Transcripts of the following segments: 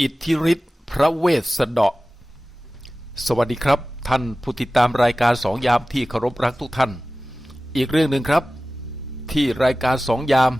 อิทธิฤทธิ์พระเวสสดาะสวัสดีครับ ท่านผู้ติดตามรายการสองยามที่เคารพรักทุกท่าน อีกเรื่องหนึ่งครับ ที่รายการสองยาม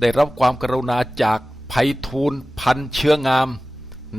ได้รับความกรุณาจากไพฑูรย์พันเชื้องาม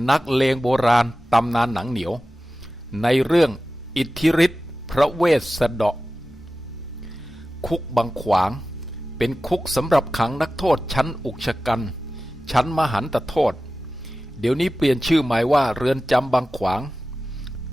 นักเลงโบราณตำนานหนังเหนียว ในเรื่องอิทธิฤทธิ์พระเวสสดาะคุกบางขวาง เป็นคุกสำหรับขังนักโทษชั้นอุกชะกัน ชั้นมหันตโทษ เดี๋ยวนี้เปลี่ยนชื่อหมายว่าเรือนจำบางขวาง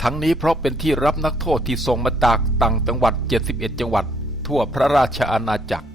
ทั้งนี้เพราะเป็นที่รับนักโทษที่ส่งมาจากต่างจังหวัด 71 จังหวัด ทั่วพระราชอาณาจักร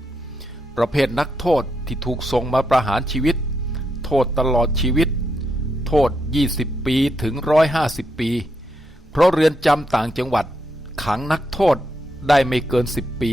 ประเภทนักโทษที่ถูกส่งมาประหารชีวิต โทษตลอดชีวิต โทษ 20 ปีถึง 150 ปี เพราะเรือนจำต่างจังหวัด ขังนักโทษได้ไม่เกิน 10 ปี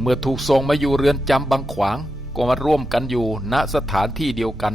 เมื่อถูกส่งมาอยู่เรือนจำบางขวางก็มาร่วมกันอยู่ณสถานที่เดียวกัน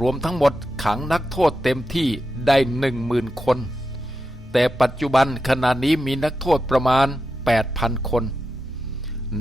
รวมทั้งหมด ขังนักโทษเต็มที่ได้หนึ่งหมื่นคน แต่ปัจจุบันขณะนี้มีนักโทษประมาณ 8,000 คน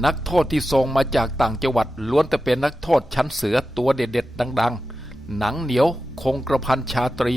นักโทษที่ส่งมาจากต่างจังหวัดล้วนแต่เป็นนักโทษชั้นเสือตัวเด็ดๆดัง ๆ หนังเหนียวคงกระพันชาตรี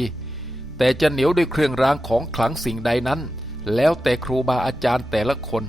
แต่จะเหนียวด้วยเครื่องรางของขลังสิ่งใดนั้น แล้วแต่ครูบาอาจารย์แต่ละคน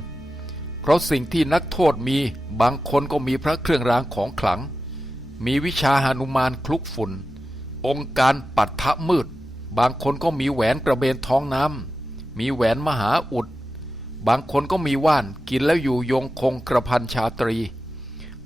เพราะสิ่งที่นักโทษมีบางคนก็มีพระเครื่องรางของขลัง มีวิชาหานุมานคลุกฝุ่น องค์การปัทะมืด บางคนก็มีแหวนกระเบนท้องน้ำมีแหวนมหาอุด บางคนก็มีว่านกินแล้วอยู่ยงคงกระพันชาตรี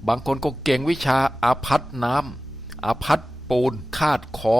บางคนก็เก่งวิชาอาพัดน้ำอาพัดปูนคาดคอ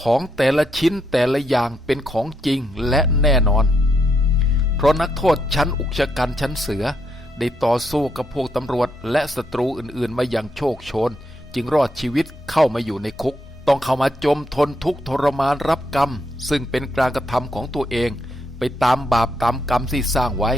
ของแต่ละชิ้นแต่ละอย่างเป็นของจริงและแน่นอน เพราะนักโทษชั้นอุกชะกันชั้นเสือได้ต่อสู้กับพวกตำรวจและศัตรูอื่นๆ มาอย่างโชคโชน จึงรอดชีวิตเข้ามาอยู่ในคุก ต้องเข้ามาจมทนทุกทรมานรับกรรม ซึ่งเป็นการกระทำของตัวเอง ไปตามบาปตามกรรมที่สร้างไว้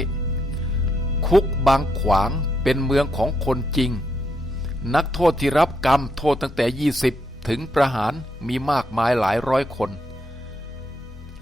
คุกบางขวางเป็นเมืองของคนจริง นักโทษที่รับกรรมโทษตั้งแต่ 20 ถึงประหารมีมากมายหลายร้อยคน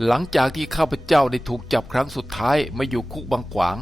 หลังจากที่ข้าพเจ้าได้ถูกจับครั้งสุดท้ายมาอยู่คุกบางขวาง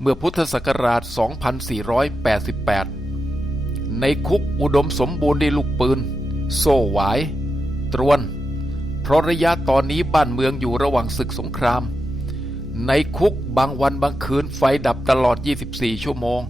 เมื่อพุทธศักราช 2488 ในคุกอุดมสมบูรณ์ด้วยลูกปืน โซ่หวาย ตรวน เพราะระยะตอนนี้บ้านเมืองอยู่ระหว่างศึกสงคราม ในคุกบางวันบางคืนไฟดับตลอด 24 ชั่วโมง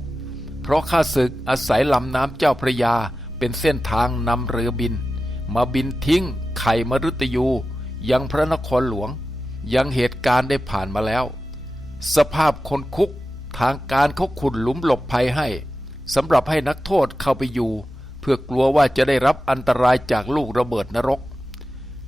เพราะข้าศึกอาศัยลำน้ำเจ้าพระยาเป็นเส้นทางนำเรือบิน มาบินทิ้งไข่มฤตยูยังพระนครหลวง ยังเหตุการณ์ได้ผ่านมาแล้ว สภาพคนคุกทางการเขาขุดหลุมหลบภัยให้สำหรับให้นักโทษเข้าไปอยู่ เพื่อกลัวว่าจะได้รับอันตรายจากลูกระเบิดนรก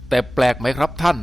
แต่แปลกไหมครับท่าน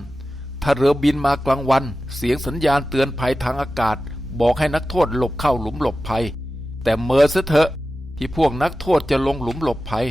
ถ้าเรือบินมากลางวัน เสียงสัญญาณเตือนภัยทางอากาศ บอกให้นักโทษหลบเข้าหลุมหลบภัย แต่เมื่อซะเถอะที่พวกนักโทษจะลงหลุมหลบภัย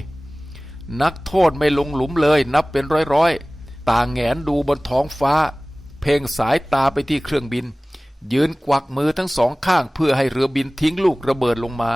นักโทษไม่ลงหลุมเลยนับเป็นร้อยๆต่างแงนดูบนท้องฟ้า เพ่งสายตาไปที่เครื่องบิน ยืนกวักมือทั้งสองข้างเพื่อให้เรือบินทิ้งลูกระเบิดลงมา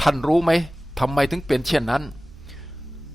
ท่านรู้ไหม ทำไมถึงเป็นเช่นนั้น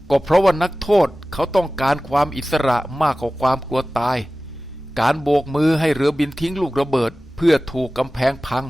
ก็เพราะว่านักโทษเขาต้องการความอิสระมากกว่าความกลัวตาย การโบกมือให้เรือบินทิ้งลูกระเบิด เพื่อถูกกำแพงพัง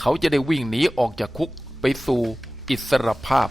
เขาจะได้วิ่งหนีออกจากคุกไปสู่อิสรภาพ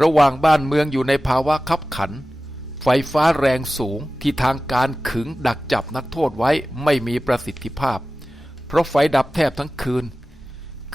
ระหว่างบ้านเมืองอยู่ในภาวะคับขัน ไฟฟ้าแรงสูงที่ทางการขึงดักจับนักโทษไว้ไม่มีประสิทธิภาพ เพราะไฟดับแทบทั้งคืน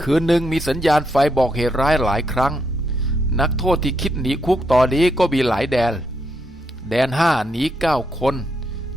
คืนหนึ่งมีสัญญาณไฟบอกเหตุร้ายหลายครั้ง นักโทษที่คิดหนีคุกตอนนี้ก็มีหลายแดน แดนห้าหนีเก้าคน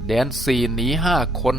แดนสี่หนีห้าคน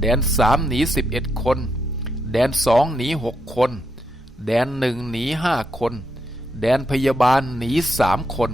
แดนสามหนีสิบเอ็ดคน แดนสองหนีหกคน แดนหนึ่งหนีห้าคน แดนพยาบาลหนีสามคน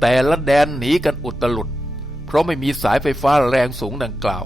แต่ละแดนหนีกันอุตลุด เพราะไม่มีสายไฟฟ้าแรงสูงดังกล่าว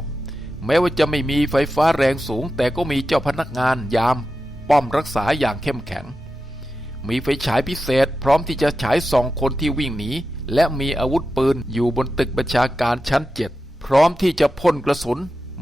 แม้ว่าจะไม่มีไฟฟ้าแรงสูง แต่ก็มีเจ้าพนักงานยาม ป้อมรักษาอย่างเข้มแข็ง มีไฟฉายพิเศษ พร้อมที่จะฉายส่องคนที่วิ่งหนีและมีอาวุธปืนอยู่บนตึกบัญชาการชั้นเจ็ดพร้อมที่จะพ่นกระสุน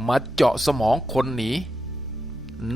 มาเจาะสมองคนหนี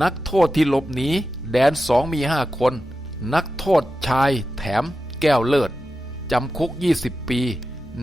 นักโทษที่หลบหนีแดนสองมีห้าคน นักโทษชายแถมแก้วเลิศจำคุก 20 ปี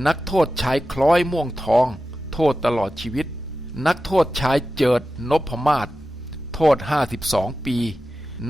นักโทษชายคล้อยม่วงทอง โทษตลอดชีวิต นักโทษชายเจิดนพมาศโทษ 52 ปี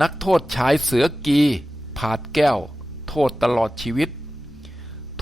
นักโทษชายเสือกี ผาดแก้ว โทษตลอดชีวิตท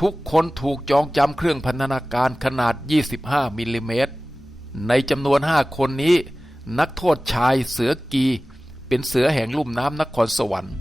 ทุกคนถูกจองจำเครื่องพันธนาการขนาด 25 มิลลิเมตร ในจำนวน 5 คนนี้ นักโทษชายเสือกี เป็นเสือแห่งลุ่มน้ำนครสวรรค์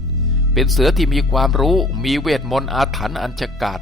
เป็นเสือที่มีความรู้มีเวทมนต์อาถรรพ์อัญชกาศ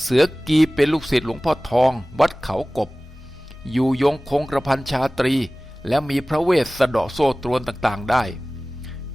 เสือกีเป็นลูกศิษย์หลวงพ่อทอง วัดเขากบ อยู่ยงคงกระพันชาตรี และมีพระเวทสะเดาะโซ่ตรวนต่างๆได้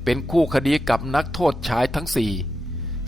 เป็นคู่คดีกับนักโทษชายทั้งสี่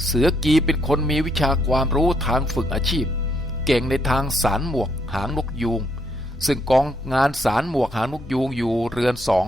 เสือกีเป็นคนมีวิชาความรู้ทางฝึกอาชีพ เก่งในทางสารหมวกหางนกยูง ซึ่งกองงานสารหมวกหางนกยูงอยู่เรือนสอง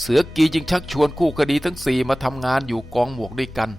เสือกีจึงชักชวนคู่คดีทั้งสี่มาทำงานอยู่กองหมวกด้วยกัน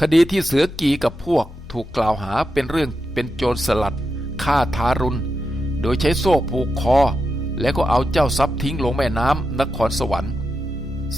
คดีที่เสือกีกับพวกถูกกล่าวหาเป็นเรื่องเป็นโจรสลัดฆ่าทารุณ โดยใช้โซ่ผูกคอ แล้วก็เอาเจ้าทรัพย์ทิ้งลงแม่น้ำนครสวรรค์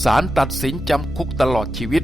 ศาลตัดสินจำคุกตลอดชีวิต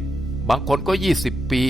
บางคนก็ 20 ปี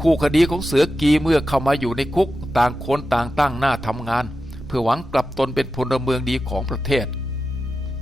คู่คดีของเสือกีเมื่อเข้ามาอยู่ในคุก ต่างคนต่างตั้งหน้าทำงาน เพื่อหวังกลับตนเป็นพลเมืองดีของประเทศ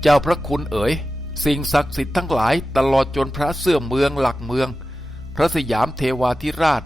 เจ้าพระคุณเอ๋ย สิ่งศักดิ์สิทธิ์ทั้งหลายตลอดจนพระเสื่อเมืองหลักเมือง พระสยามเทวาธิราช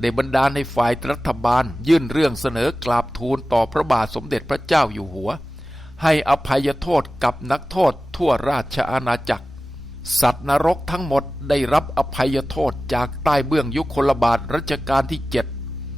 ได้บรรดาในฝ่ายรัฐบาล ยื่นเรื่องเสนอกราบทูลต่อพระบาทสมเด็จพระเจ้าอยู่หัว ให้อภัยโทษกับนักโทษทั่วราชอาณาจักร สัตว์นรกทั้งหมดได้รับอภัยโทษจากใต้เบื้องยุคคลบาทรัชกาลที่เจ็ด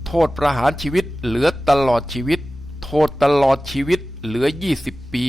โทษประหารชีวิตเหลือตลอดชีวิต โทษตลอดชีวิตเหลือ 20 ปี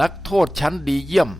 นักโทษชั้นดีเยี่ยม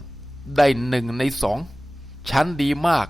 ได้หนึ่งในสองชั้นดีมาก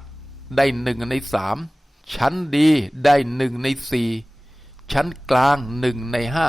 ได้หนึ่งในสามชั้นดีได้หนึ่งในสี่ชั้นกลางหนึ่งในห้า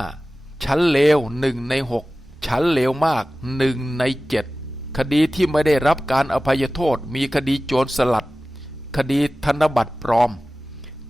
ชั้นเลวหนึ่งในหกชั้นเลวมากหนึ่งในเจ็ด คดีที่ไม่ได้รับการอภัยโทษ มีคดีโจรสลัด คดีธนบัตรปลอม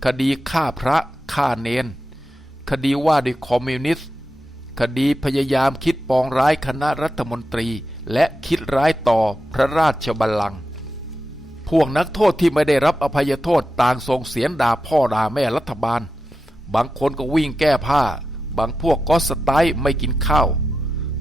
คดีฆ่าพระฆ่าเนน คดีว่าด้วยคอมมิวนิสต์ คดีพยายามคิดปองร้ายคณะรัฐมนตรี และคิดร้ายต่อพระราชบัลลังก์พวกนักโทษที่ไม่ได้รับอภัยโทษต่างส่งเสียงด่าพ่อด่าแม่รัฐบาล บางคนก็วิ่งแก้ผ้า บางพวกก็สไตล์ไม่กินข้าว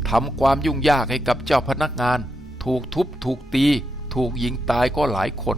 ทำความยุ่งยากให้กับเจ้าพนักงาน ถูกทุบถูกตี ถูกยิงตายก็หลายคน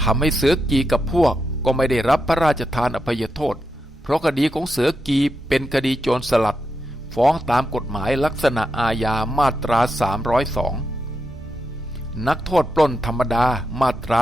ทำให้เสือกีกับพวกก็ไม่ได้รับพระราชทานอภัยโทษ เพราะคดีของเสือกีเป็นคดีโจรสลัด ฟ้องตามกฎหมายลักษณะอาญามาตรา 302 นักโทษปล้นธรรมดามาตรา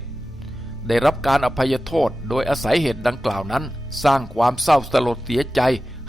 301 ได้รับการอภัยโทษโดยอาศัยเหตุดังกล่าวนั้น สร้างความเศร้าสลดเสียใจ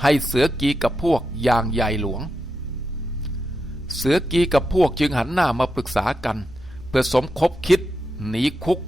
ให้เสือกีกับพวกอย่างใหญ่หลวง เสือกีกับพวกจึงหันหน้ามาปรึกษากัน เพื่อสมคบคิดหนีคุก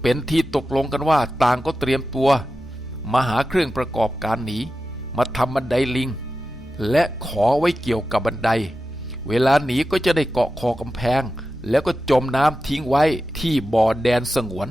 เป็นที่ตกลงกันว่าต่างก็เตรียมตัว มาหาเครื่องประกอบการหนี มาทำบันไดลิง และขอไว้เกี่ยวกับบันได เวลาหนีก็จะได้เกาะคอกำแพง แล้วก็จมน้ำทิ้งไว้ที่บ่อแดนสงวน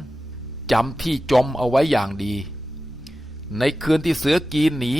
จำที่จมเอาไว้อย่างดี ในคืนที่เสือกีหนี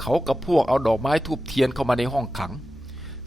เขากับพวกเอาดอกไม้ทูบเทียนเข้ามาในห้องขัง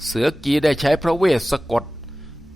เสือกีได้ใช้พระเวทสะกด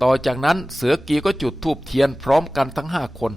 ต่อจากนั้นเสือกีก็จุดทูบเทียนพร้อมกันทั้งห้าคน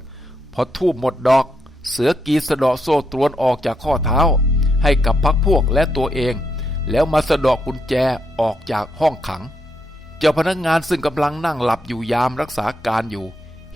พอทูบหมดดอก เสือกีสะเดาะโซ่ตรวนออกจากข้อเท้า ให้กับพักพวกและตัวเอง แล้วมาสะเดาะกุญแจออกจากห้องขัง เจ้าพนักงานซึ่งกำลังนั่งหลับอยู่ยามรักษาการอยู่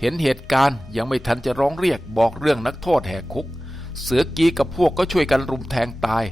เห็นเหตุการณ์ยังไม่ทันจะร้องเรียกบอกเรื่องนักโทษแหกคุก เสือกีกับพวกก็ช่วยกันรุมแทงตาย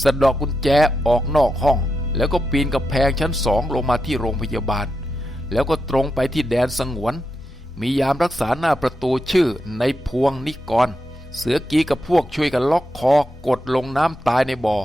สะเดอกกุญแจออกนอกห้อง แล้วก็ปีนกับแพงชั้นสองลงมาที่โรงพยาบาล แล้วก็ตรงไปที่แดนสงวน มียามรักษาหน้าประตูชื่อในพวงนิกร เสือกีกับพวกช่วยกันล็อกคอกดลงน้ำตายในบ่อ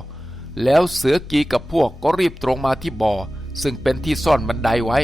แล้วเสือกีกับพวกก็รีบตรงมาที่บ่อ ซึ่งเป็นที่ซ่อนบันไดไว้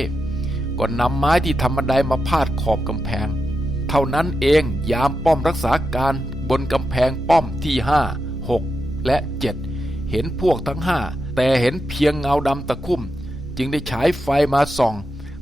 ก็นำไม้ที่ทำบันไดมาพาดขอบกำแพง เท่านั้นเองยามป้อมรักษาการบนกำแพงป้อมที่ห้าหกและเจ็ดเห็นพวกทั้งห้า แต่เห็นเพียงเงาดำตะคุ่ม จึงได้ฉายไฟมาส่อง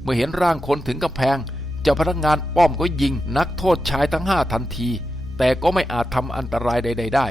เมื่อเห็นร่างคนถึงกำแพงเจ้าพนักงานป้อมก็ยิงนักโทษชายทั้งห้าทันที แต่ก็ไม่อาจทำอันตรายใด ๆ ได้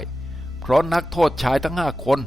เพราะนักโทษชายทั้งห้าคน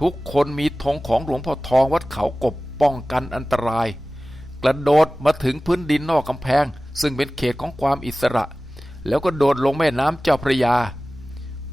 ทุกคนมีธงของหลวงพ่อทองวัดเขากบป้องกันอันตราย กระโดดมาถึงพื้นดินนอกกำแพง ซึ่งเป็นเขตของความอิสระ แล้วก็โดดลงแม่น้ำเจ้าพระยา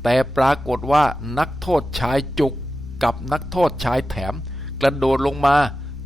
แต่ปรากฏว่านักโทษชายจุก กับนักโทษชายแถม กระโดดลงมา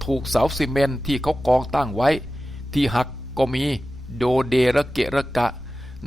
ถูกเสาซีเมนที่เขากองตั้งไว้ ที่หักก็มีโดเดระเกะระกะ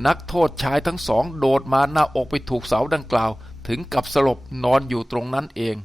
นักโทษชายทั้งสองโดดมาหน้าอกไปถูกเสาดังกล่าว ถึงกับสลบนอนอยู่ตรงนั้นเอง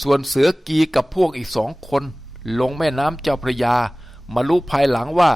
ส่วนเสือกีกับพวกอีกสองคน ลงแม่น้ำเจ้าพระยา มารู้ภายหลังว่า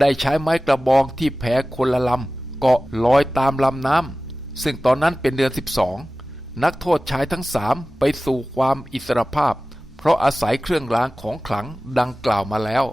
ได้ใช้ไม้กระบองที่แพคนละลำเกาะลอยตามลำน้ำซึ่งตอนนั้นเป็นเดือน 12 นักโทษชายทั้งสามไปสู่ความอิสรภาพ เพราะอาศัยเครื่องรางของขลังดังกล่าวมาแล้ว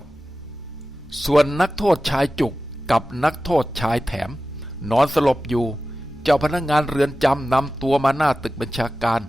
ส่วนนักโทษชายจุกกับนักโทษชายแถม นอนสลบอยู่ เจ้าพนักงานเรือนจำนำตัวมาหน้าตึกบัญชาการ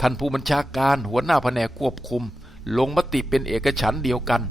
ท่านผู้บัญชาการหัวหน้าแผนกควบคุม ลงมติเป็นเอกฉันเดียวกัน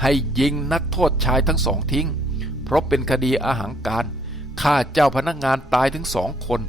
ให้ยิงนักโทษชายทั้งสองทิ้ง เพราะเป็นคดีอาหังการฆ่าเจ้าพนักงานตายถึงสองคน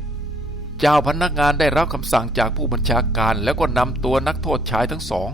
เจ้าพนักงานได้รับคำสั่งจากผู้บัญชาการ แล้วก็นำตัวนักโทษชายทั้งสอง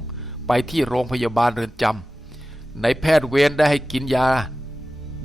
ไปที่โรงพยาบาลเรือนจำในแพทย์เวรได้ให้กินยา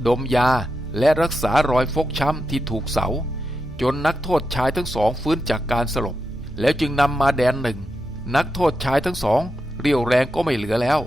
ดมยาและรักษารอยฟกช้ำที่ถูกเสา จนนักโทษชายทั้งสองฟื้นจากการสลบ แล้วจึงนำมาแดนหนึ่ง นักโทษชายทั้งสอง เรียวแรงก็ไม่เหลือแล้ว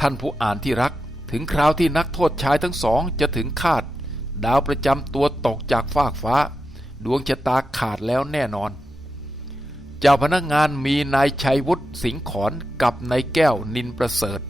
ท่านผู้อ่านที่รักถึงคราวที่นักโทษชายทั้งสองจะถึงคาด ดาวประจำตัวตกจากฟากฟ้า ดวงชะตาขาดแล้วแน่นอน เจ้าพนักงานมีนายชัยวุฒิสิงขอนกับนายแก้วนินประเสริฐ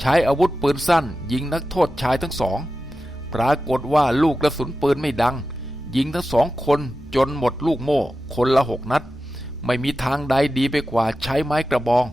ใช้อาวุธปืนสั้น ยิงนักโทษชายทั้งสอง ปรากฏว่าลูกกระสุนปืนไม่ดัง ยิงทั้งสองคนจนหมดลูกโม่ คนละหกนัด ไม่มีทางใดดีไปกว่าใช้ไม้กระบอง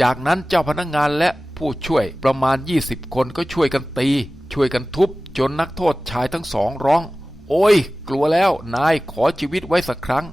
จากนั้นเจ้าพนักงานและผู้ช่วยประมาณ 20 คนก็ช่วยกันตี ช่วยกันทุบจนนักโทษชายทั้งสองร้อง โอ้ย กลัวแล้ว นายขอชีวิตไว้สักครั้ง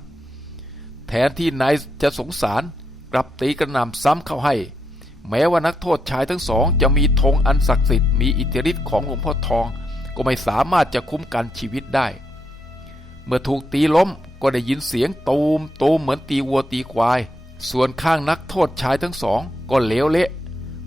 แทนที่นายจะสงสาร กลับตีกระหน่ำซ้ำเข้าให้ แม้ว่านักโทษชายทั้งสอง จะมีธงอันศักดิ์สิทธิ์มีอิทธิฤทธิ์ของหลวงพ่อทอง ก็ไม่สามารถจะคุ้มกันชีวิตได้ เมื่อถูกตีล้มก็ได้ยินเสียงตูมตูมเหมือนตีวัวตีควาย ส่วนข้างนักโทษชายทั้งสอง ก็เลวเละ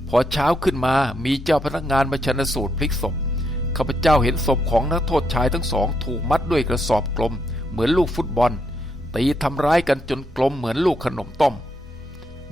พอเช้าขึ้นมามีเจ้าพนักงานมาชนสูตรพลิกศพ ข้าพเจ้าเห็นศพของนักโทษชายทั้งสองถูกมัดด้วยกระสอบกลม เหมือนลูกฟุตบอล ตีทำร้ายกันจนกลมเหมือนลูกขนมต้ม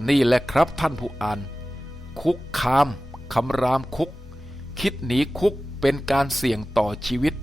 นี่แหละครับท่านผู้อ่าน คุกคามคำรามคุก คิดหนีคุกเป็นการเสี่ยงต่อชีวิต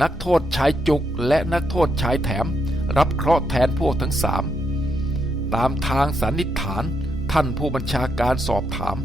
นักโทษชายจุกและนักโทษชายแถม รับเคราะห์แทนพวกทั้งสามตามทางสันนิษฐานท่านผู้บัญชาการสอบถาม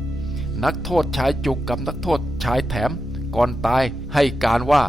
นักโทษชายจุกกับนักโทษชายแถม ก่อนตายให้การว่า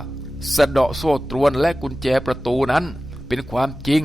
สะเดาะโซ่ตรวนและกุญแจประตูนั้น เป็นความจริง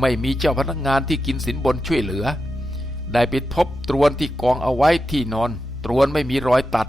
ไม่มีเจ้าพนักงานที่กินสินบนช่วยเหลือ ได้ไปพบตรวนที่กองเอาไว้ที่นอน ตรวนไม่มีรอยตัด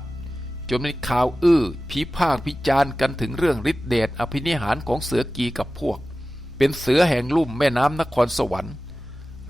จนมีข่าวอื้อพิพากพิจารณ์กันถึงเรื่องฤทธิเดชอภินิหารของเสือกีกับพวก เป็นเสือแห่งลุ่มแม่น้ำนครสวรรค์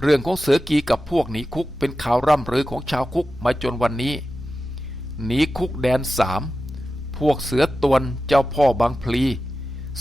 เรื่องของเสือกีกับพวกหนีคุกเป็นข่าวร่ำรือของชาวคุกมาจนวันนี้หนีคุกแดนสาม พวกเสือตวนเจ้าพ่อบางพลี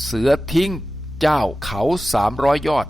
เสือทิ้งเจ้าเขาสามร้อยยอด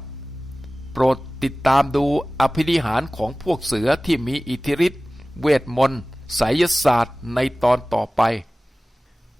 โปรดติดตามดูอภินิหารของพวกเสือที่มีอิทธิฤทธิ์เวทมนต์ไสยศาสตร์ในตอนต่อไป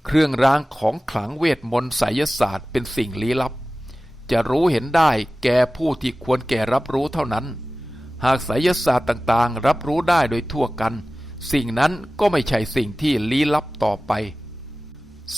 เครื่องรางของขลังเวทมนต์ไสยศาสตร์เป็นสิ่งลี้ลับ จะรู้เห็นได้แก่ผู้ที่ควรแก่รับรู้เท่านั้น หากไสยศาสตร์ต่างๆ รับรู้ได้โดยทั่วกัน สิ่งนั้นก็ไม่ใช่สิ่งที่ลี้ลับต่อไป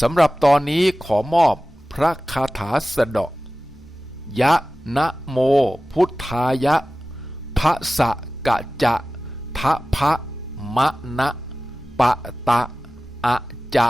สำหรับตอนนี้ขอมอบพระคาถาสะเดาะยะนะโม พุทธายะพระสะกะจะทะพะมะนะปะตะอะจะ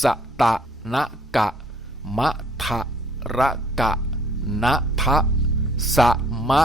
สะตะนะกะมะทะระกะนะทะสะมะ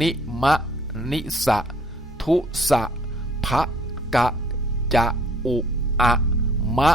นิมะนิสะทุสะพะกะจะอุอะมะ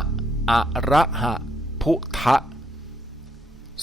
อระหะพุทะ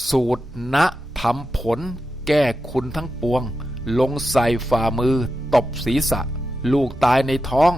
สูตรณทำผล แก้คุณทั้งปวง ลงใส่ฝ่ามือ ตบศีรษะ ลูกตายในท้อง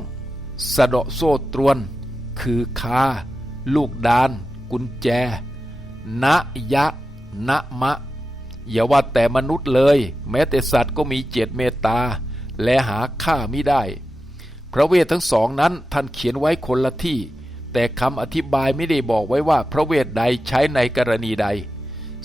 สะเดาะโซ่ตรวน คือคา ลูกดาน กุญแจ นะยะ นะมะ อย่าว่าแต่มนุษย์เลย แม้แต่สัตว์ก็มีเจตเมตตา และหาค่าไม่ได้ พระเวททั้งสองนั้นท่านเขียนไว้คนละที่ แต่คำอธิบายไม่ได้บอกไว้ว่าพระเวทใดใช้ในกรณีใด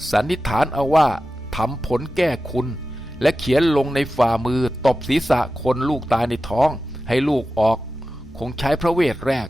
สันนิษฐานเอาว่าทำผลแก้คุณ และเขียนลงในฝ่ามือตบศีรษะคนลูกตายในท้อง ให้ลูกออก คงใช้พระเวทแรก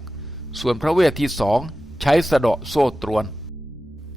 ส่วนพระเวทที่สองใช้สะเดาะโซ่ตรวน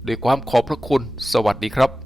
ด้วยความขอบพระคุณ สวัสดีครับ